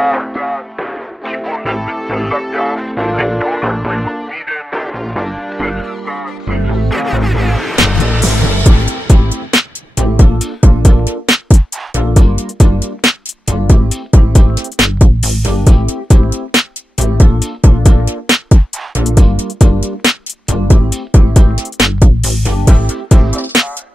back.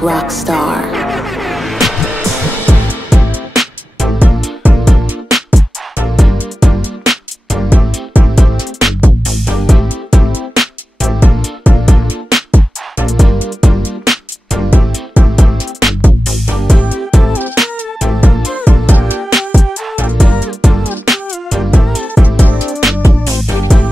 rock star.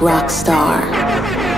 Rockstar. Rockstar.